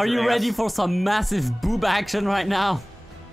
are you Your ready for some massive boob action right now?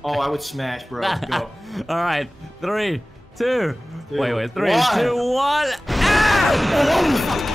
Oh, I would smash, bro. Go. All right, three, two. Two, Wait, wait, three, one. two, one. Ah!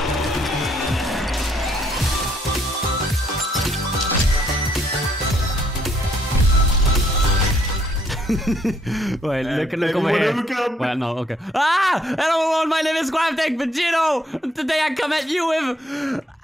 Wait, look, look over here. Well, no, okay. Ah! Hello, everyone. My name is Crafting Vegeto. Today I come at you with.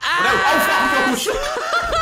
Ah! Oh, fuck! Oh!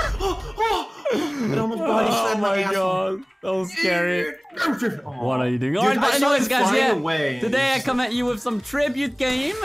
Oh, almost body slammed my god, that was scary. What are you doing? Dude, Alright, I but anyways, guys, yeah. away. Today I come at you with some tribute game.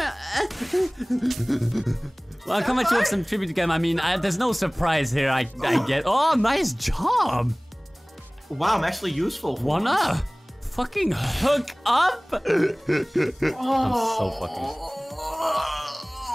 well, I come at you with some tribute game. I mean, I, there's no surprise here. I, I get. Oh, nice job. Wow, I'm actually useful. once. Wanna fucking hook up? I'm so fucking.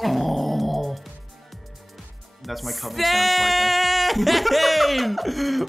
Oh. That's my coming sounds Same!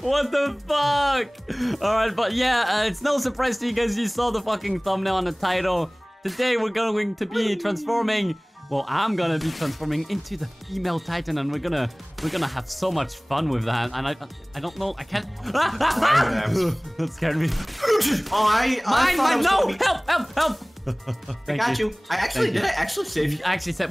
what the fuck? Alright, but yeah, uh, it's no surprise to you guys. You saw the fucking thumbnail on the title. Today we're going to be transforming. Well, I'm gonna be transforming into the female Titan, and we're gonna we're gonna have so much fun with that. And I I don't know, I can't. that scared me. I, I Mine, mine, no! Help, help, help! I got you. I actually Thank you. did. I actually saved you. I actually said,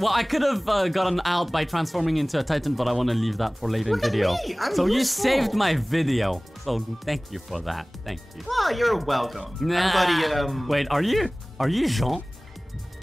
well, I could have uh, gotten out by transforming into a Titan, but I want to leave that for later Look in at video. me, I'm so you saved my video. So thank you for that. Thank you. Oh, you're welcome. Nah. Everybody, um, Wait, are you are you Jean?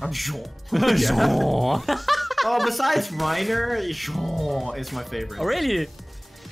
I'm Jean. Jean. oh, oh, besides Reiner, Jean is my favorite. Oh, really?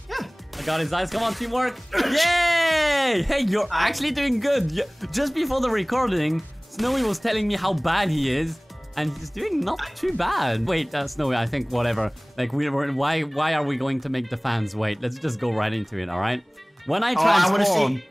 Yeah. I got his eyes. Come on, teamwork. Yay! Hey, you're actually doing good. Just before the recording, Snowy was telling me how bad he is. And he's doing not too bad. Wait, uh, Snowy, I think whatever. Like we were, why, why are we going to make the fans wait? Let's just go right into it. All right. When I Oh, I transform, see-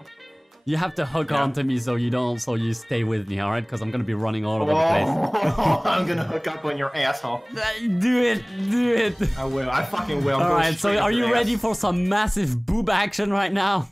you have to hook Yeah. onto me so you don't, so you stay with me. All right? Because I'm gonna be running all over the place. Oh, I'm gonna hook up on your asshole. Uh, Do it, do it. I will. I fucking will. All going right. So are you ass. ready for some massive boob action right now?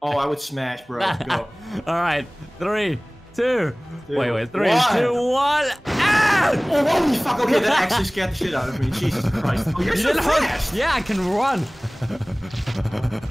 Oh, I would smash, bro. Go. All right, three, two, Two, wait, wait, three, one. two, one. Ah! Oh, holy fuck. Okay, that actually scared the shit out of me. Jesus Christ. Oh, you're You so fast. Yeah, I can run.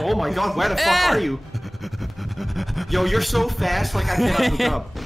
Oh my god, where the fuck Ah. are you? Yo, you're so fast, like I cannot hook up.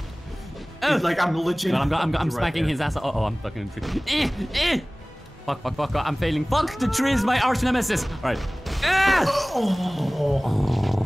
Dude, like I'm legit. I'm, I'm, I'm right smacking there. his ass. Oh, oh, I'm fucking. Eh, eh. Fuck, fuck, fuck. I'm failing. Fuck, the tree is my arch nemesis. All right. Ah! Oh.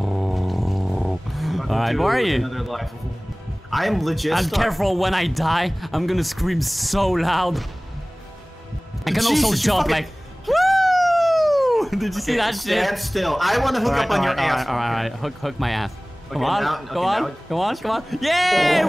All right, where are you? I am legit. Stuck. careful when I die. I'm gonna scream so loud. I can also Jesus, you jump fucking- like. Woo! Did you see Okay, that shit? Stand still. I want to hook Alright, up on your alright, ass. alright, alright, Hook, hook my ass. Come Okay, on, now- go okay, on, now- go on, come on. Yay!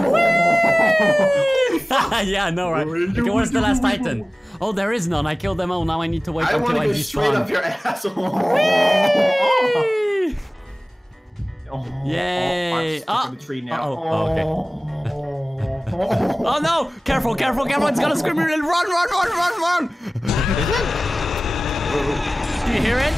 Yeah, no, right. Okay, where's the last Titan? Oh, there is none. I killed them all. Now I need to wait I want until to I go straight up your asshole. Oh, Yay. Oh, I'm stuck Ah. in the tree now. Uh-oh. Oh, okay. okay. Oh no! Careful, careful, careful! It's gonna scream! Run, run, run, run, run! Do you hear it?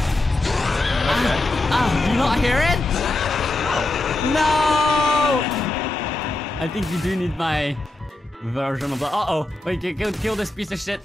Ah, do you not hear it? No! I think you do need my version of the. Uh oh! Wait, kill, kill, kill this piece of shit!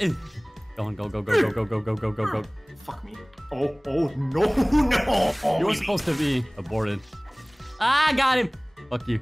Go on, go, go, go, go, go, go, go, go, go, go. Fuck me. Oh, oh, no, no. You were supposed to be aborted. Ah, got him! Fuck you.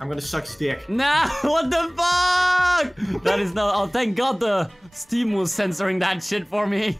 I'm gonna suck his dick. Nah, what the fuck? That is no. Oh, thank God the Steam was censoring that shit for me.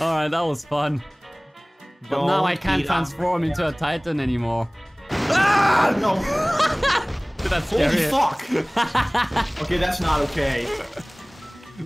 All right, that was fun. But now I can't transform into a Titan anymore. Ah, no. That's Holy scary. fuck. okay, that's not okay.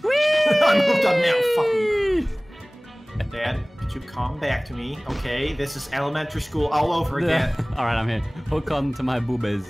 Whee! I'm hooked up now. Fuck. Dad, you come back to me? Okay, this is elementary school all over again. All right, I'm here. Hook on to my boobies.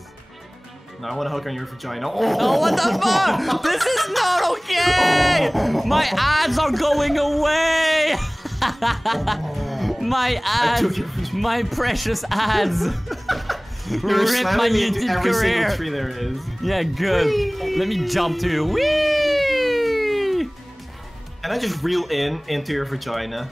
Now I want to hook on your vagina. Oh, Oh, what the fuck? This is not okay! Oh. My ads are going away! my ads! My precious ads! You're Rip my YouTube every career! single tree there is. Yeah, good. Let me jump too. Whee! And I just reel in into your vagina.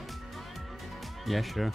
Yeah, sure.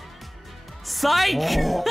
Psych!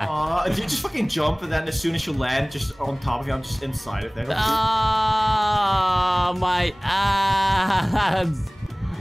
Aw, if you just fucking jump and then as soon as you land, just on top of you, I'm just inside of there. Ah, my ads!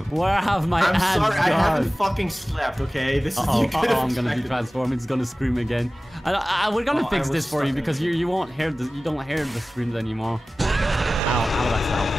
Where have my I'm hands sorry, I haven't fucking slept, okay? This is Uh-oh, you uh-oh, I'm gonna be expected- transformed. It's gonna scream again. I, I, we're gonna Oh, fix I this for you because you you won't hear the you don't hear the screams anymore. Ow, ow, that's loud.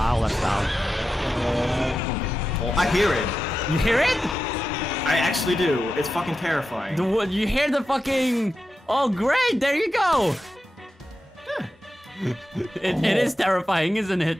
Ow, that's loud. Oh, I hear it. You hear it? I actually do. It's fucking terrifying. The what? You hear the fucking? Oh, great! There you go. It, it is terrifying, isn't it?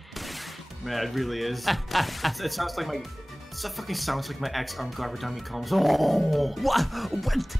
Man, it really is. It sounds like my. It fucking sounds like my ex on every Dummy he comes. Oh! What? What?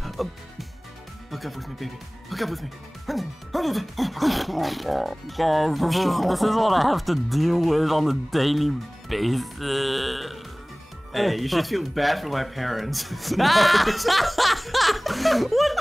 Hook up with me, baby. Hook up with me. Guys, this is, this is what I have to deal with on a daily basis. Hey, you should feel bad for my parents. what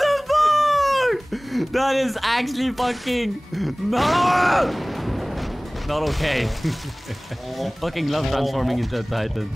the fuck? That is actually fucking no. Not okay. fucking love transforming into a titan.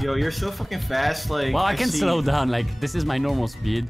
Yo, you're so fucking fast. Like, Well, I can see- slow down. Like this is my normal speed.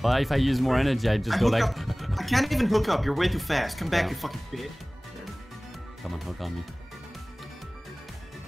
But if I use more energy, I just I go like. up. I can't even hook up. You're way too fast. Come back, Yeah. you fucking bitch. Come on, hook on me.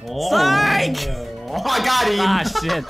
Oh. Psych! Oh, I got him. Ah shit!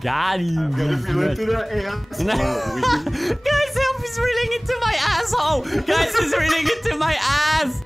Got him. Gotta feel it the ass. Guys, help! He's reeling into my asshole! Guys, he's reeling into my ass!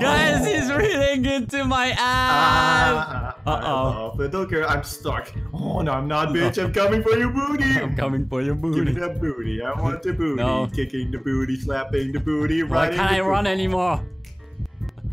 Guys, he's reeling into my ass! Uh Uh-oh. oh. Little girl, I'm stuck. Oh no, I'm not, bitch. I'm coming for your booty. I'm coming for your booty. Give me that booty. I want the booty. No. Kicking the booty, slapping the booty, Why riding can't I booty. run anymore?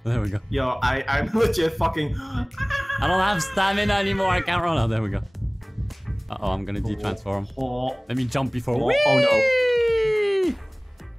There we go. Yo, I, I'm legit fucking. I don't have stamina anymore. I can't run. Oh, there we go. Uh oh, I'm gonna de-transform. Oh. Let me jump before. Oh, oh no. Whee!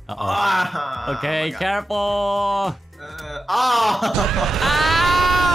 Uh oh. Ah, Okay, oh careful. Uh, ah!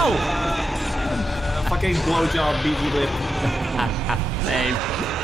Ow! Uh, fucking blowjob, BG lip. Same.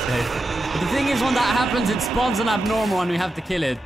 Same. But the thing is, when that happens, it spawns an abnormal and we have to kill it.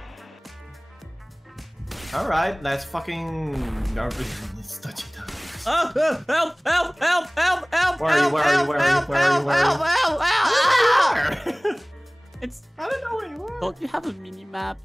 Alright, that's fucking. It's touchy time. Oh, ah, help, help, help, help, help, help, Where are you, help, where are you, help, where are you, help, where are you, help, where are you? help, help, help, help. Where? Ah! It's, I don't know where you are. don't you have a mini map?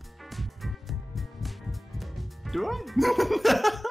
Do I?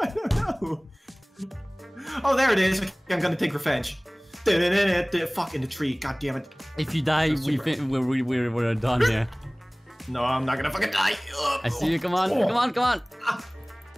I don't know. Oh, there it is. Okay, I'm gonna take revenge. Fuck in the tree. God damn it. If you die, That's we super. fin- we're, we- we're, we're done here. No, I'm not gonna fucking die. I see you, come on, Oh. come on, come on.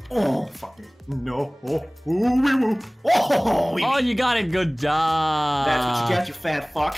Oh, fuck me. No. Oh, ooh, wee, woo. Oh, wee, Oh, you got it, good job. That's what you get, you fat fuck.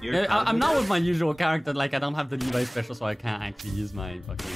Yeah, I, I'm not with my usual character, like I don't have the Levi special, so I can't actually use my fucking...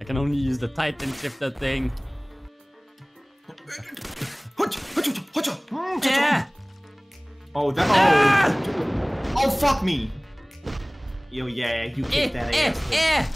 I can only use the Titan shifter thing. Mm, Yeah! Oh, that. Ah! Oh. Oh, fuck me. Yo, yeah, you Eh, that eh, ass. eh.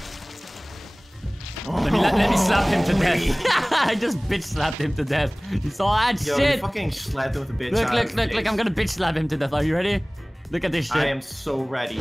Let me, let, let me slap him to death. I just bitch slapped him to death. You saw that Yo, shit? you fucking slapped him with a bitch. Look, look, look, his look, I'm gonna bitch slap him to death. Are you ready? Look at this shit. I am so ready.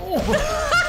Oh.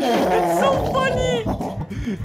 It's so funny!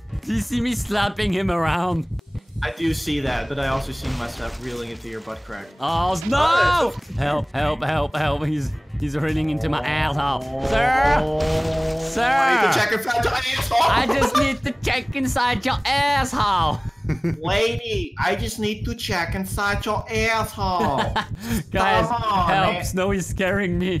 Do you see me slapping him around? I do see that, but I also see myself reeling into your butt crack. Oh no! Help, help, help, help. He's he's running into my asshole. Sir! Sir! I need to check inside your asshole. I just need to check inside your asshole. Lady, I just need to check inside your asshole. Guys, Come on, help. man. Snowy's scaring me.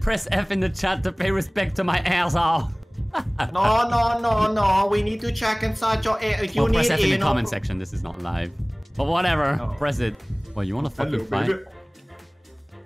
Press F in the chat to pay respect to my asshole. no, no, no, no. We need to check inside your ass. You Well, press need F in the comment section. This is not live. But whatever. Oh. Press it. Well, you want to fucking Hello, fight? baby.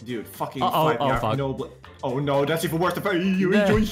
Dude, fucking Uh-oh, fight me. oh, fuck. No oh no, that's even worse. Than you enjoy.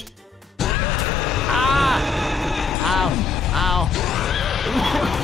Ah! Ow! Ow!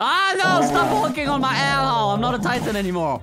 ah no! Stop walking on my asshole! I'm not a Titan anymore.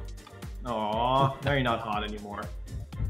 Aw, now you're not hot anymore.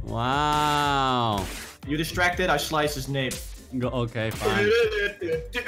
Wow. You distracted, I slice his nape. Go, okay, fine.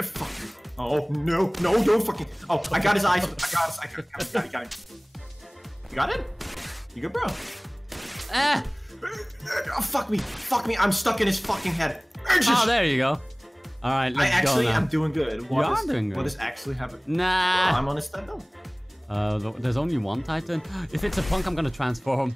Fuck you. Oh no, no, don't fucking. Oh, I got his eyes. I got his. I got, I got, I got him. You got it? You good, bro? Ah! Oh, fuck me, fuck me. I'm stuck in his fucking head. Oh, there you go. All right, I let's go actually now. am doing good. What are is- doing good. What is actually happening? Nah. I'm on his step though. Uh, there's only one Titan. If it's a punk, I'm gonna transform.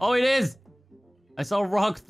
Oh, it is. I saw Rock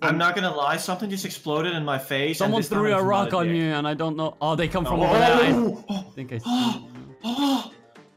I'm not gonna lie, something just exploded in my face. Someone threw a rock on you, and I don't know. Oh, they come from Oh, over there. I oh, think I see. oh, oh,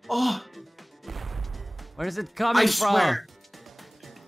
oh, Where is it coming I from? swear.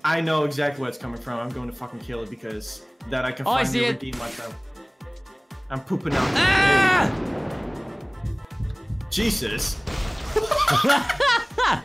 I know exactly where it's coming from. I'm going to fucking kill it because that I can Oh, I finally it. redeem myself. I'm pooping out. Ah! Jesus. That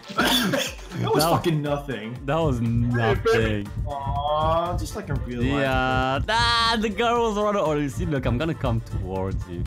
was No. fucking nothing. That was nothing. Aww, just like in real life. Yeah. Ah, the girl was running. Oh, you see, look, I'm gonna come towards you.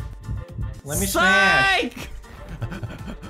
Let me smash.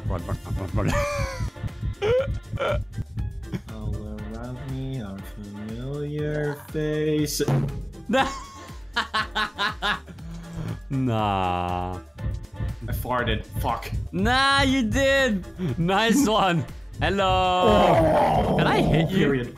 Run, run, run, run, run. All around me are familiar faces. nah. Farted. Fuck. Nah, you did. Nice one. Hello. Oh. Can I hit you? Period.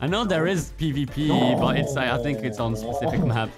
I know there is PvP, but it's I I think it's on specific oh. map.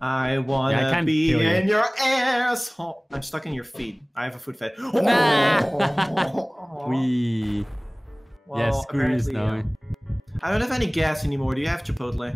I wanna Yeah, I be in your asshole. I'm stuck in your feet. I have a foot fetish. Nah. Oh. We. Well, yeah, screw you, Snowy. I don't have any gas anymore. Do you have Chipotle?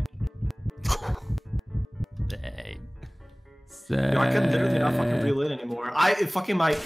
Dang. Yo, I can literally not fucking reel in anymore. I it fucking my.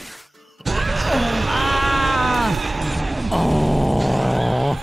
Ah! Oh.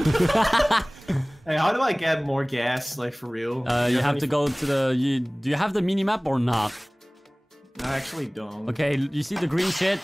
Hey, how do I get more gas? Like for real? uh, Do you have any- to go to the. You, do you have the mini map or not? I actually don't. Okay, you see the green shit?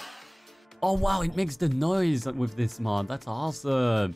Oh wow, it makes the noise with this mod. That's awesome.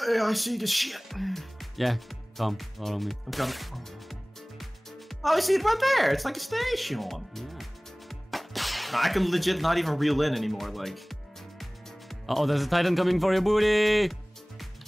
Hey, I see this shit. Yeah, come, follow me. I'm coming. Oh, I see it right there. It's like a station. Yeah. I can legit not even reel in anymore. Like, Uh oh, there's a titan coming for your booty.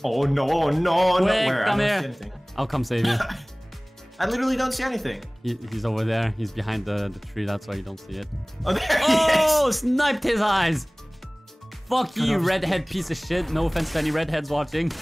oh no, no, no. Quick, Where? come I don't here. see anything. I'll come save you. I literally don't see anything. he, he's over there. He's behind the, the tree. That's why you don't see it. Oh, there Oh, sniped his eyes. Fuck you, redhead piece of shit. No offense to any redheads watching.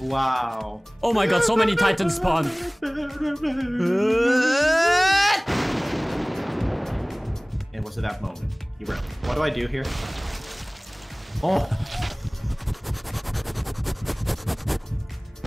Wow. Oh my god, so many titans spawn. It was at that moment. You were. What do I do here? Oh,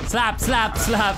Slap, slap, slap.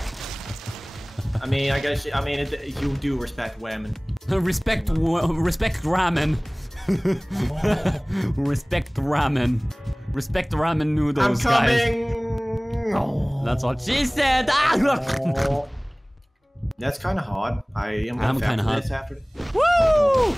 I mean, I guess I mean it, you do respect women. respect, respect ramen. respect ramen. Respect ramen noodles, I'm noodles, guys. coming. Oh. That's what she said. Ah, look. That's kind of hard. I am I'm gonna kinda factor hot. this after. Woo!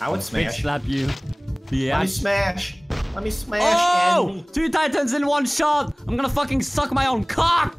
I would smash. slap you. Yeah. Let me smash. Let me smash. Oh! Two titans in one shot! I'm gonna fucking suck my own cock!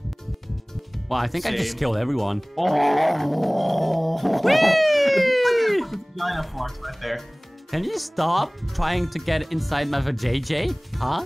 Wow, I think I just killed everyone. Oh. Whee! Vagina farts right there. Can you stop trying to get inside my vajayjay? Huh?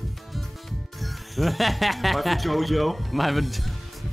My Jojo. my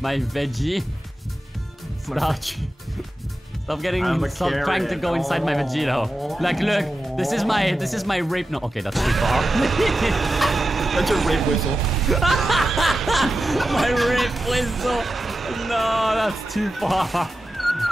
my veggie. My Stop. Stop getting stop trying to go inside my vegito. Like look, this is my this is my rape no okay that's too far. That's your rape whistle. my rape whistle. No, that's too far.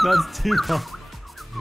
That's too far.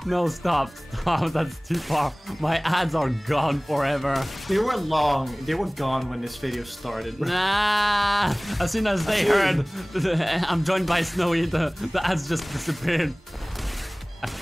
No, stop, stop. That's too far. My ads are gone forever. They were long. They were gone when this video started. Nah. As soon as they heard I'm joined by Snowy, the, the ads just disappeared.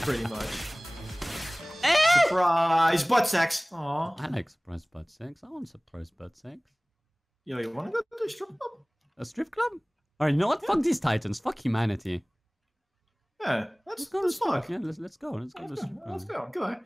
Pretty much. Eh? Surprise! Butt sex. Aw. I like surprise butt sex. I want surprise butt sex. Yo, you wanna go to the strip club? A strip club? Alright, you know what? Fuck these titans. Fuck humanity. Yeah, let's Let's go to let's strip. Yeah, let's let's go. Let's go Let's go. Let's club. go. Go on.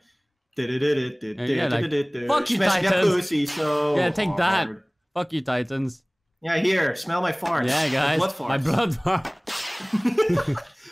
yeah, like, fuck you, Titans. pussy so Yeah, take that. Fuck you, titans. Yeah, here, smell my farts. Yeah, guys. blood farts. My blood fart.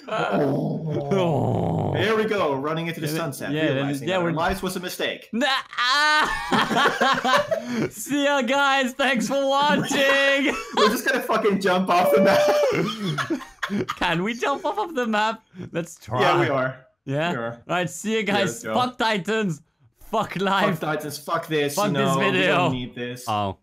Oh. There we go, running into the sunset. yeah, realizing yeah, that lives was a mistake. Nah, ah! See ya, guys. Thanks for watching. We're just gonna fucking jump off the map. Can we jump off of the map? Let's try. yeah, we are. Yeah. We are. All right. See you guys. Fuck Titans. Fuck life. Fuck. Titans, fuck this. Fuck you this know, We don't need this. Oh.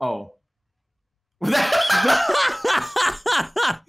oh.